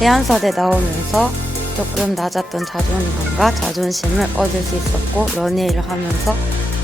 해안선에 나오면서 조금 낮았던 자존감과 자존심을 얻을 수 있었고 런웨이를 하면서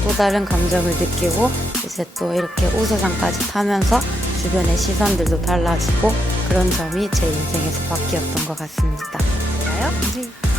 또 다른 감정을 느끼고 이제 또 이렇게 우수상까지 타면서 주변의 시선들도 달라지고 그런 점이 제 인생에서 바뀌었던 것 같습니다.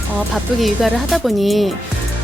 어, 바쁘게 육아를 하다 보니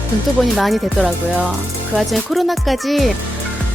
눈두번이 많이 됐더라고요. 그 와중에 코로나까지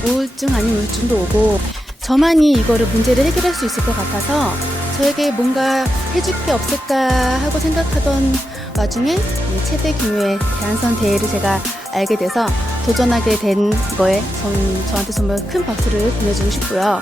우울증 아닌 우울증도 오고 저만이 이거를 문제를 해결할 수 있을 것 같아서 저에게 뭔가 해줄 게 없을까 하고 생각하던 와중에 이 최대 규모의 대한선 대회를 제가 알게 돼서 도전하게 된 거에 전, 저한테 정말 큰 박수를 보내주고 싶고요.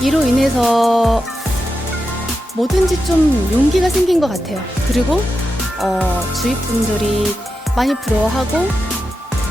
이로 인해서 뭐든지 좀 용기가 생긴 것 같아요. 그리고 어, 주위 분들이 많이 부러워하고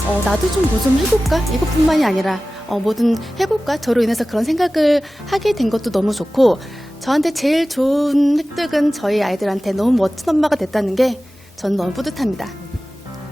어, 나도 좀 뭐좀 해볼까? 이것뿐만이 아니라 어, 뭐든 해볼까? 저로 인해서 그런 생각을 하게 된 것도 너무 좋고 저한테 제일 좋은 획득은 저희 아이들한테 너무 멋진 엄마가 됐다는 게 저는 너무 뿌듯합니다.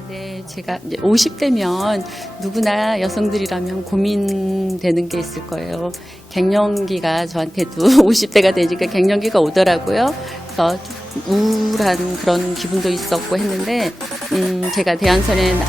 네, 제가 이제 50대면 누구나 여성들이라면 고민되는 게 있을 거예요. 갱년기가 저한테도 50대가 되니까 갱년기가 오더라고요. 그래서 좀 우울한 그런 기분도 있었고 했는데, 음, 제가 대한선에 나-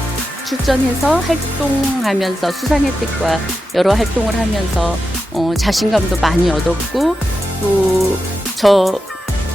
출전해서 활동하면서 수상 혜택과 여러 활동을 하면서 어, 자신감도 많이 얻었고 또 저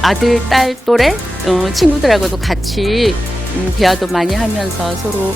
아들, 딸 또래 어, 친구들하고도 같이 음, 대화도 많이 하면서 서로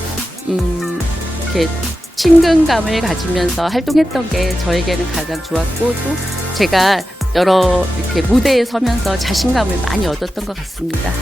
음, 이렇게 친근감을 가지면서 활동했던 게 저에게는 가장 좋았고 또 제가 여러 이렇게 무대에 서면서 자신감을 많이 얻었던 것 같습니다.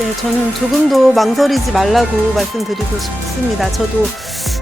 네, 저는 조금도 망설이지 말라고 말씀드리고 싶습니다. 저도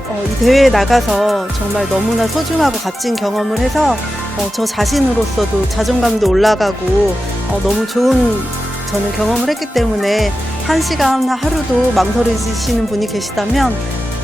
어, 이 대회에 나가서 정말 너무나 소중하고 값진 경험을 해서 어, 저 자신으로서도 자존감도 올라가고 어, 너무 좋은 저는 경험을 했기 때문에 한 시간 하루도 망설이시는 분이 계시다면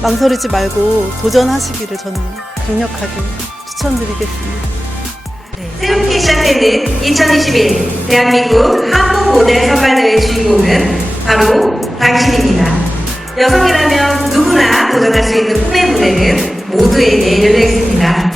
망설이지 말고 도전하시기를 저는 강력하게 추천드리겠습니다. 새롭게 시작되는 2021 대한민국 한국 모델 선발대회 주인공은 바로 당신입니다. 여성이라면 누구나 도전할 수 있는 꿈의 무대는 모두에게 열려 있습니다.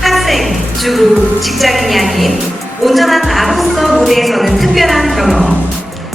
학생, 주부, 직장인이 아닌 온전한 나로서 무대에 서는 특별한 경험.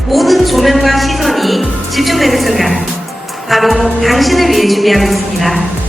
모든 조명과 시선이 집중되는 순간 바로 당신을 위해 준비하고 있습니다.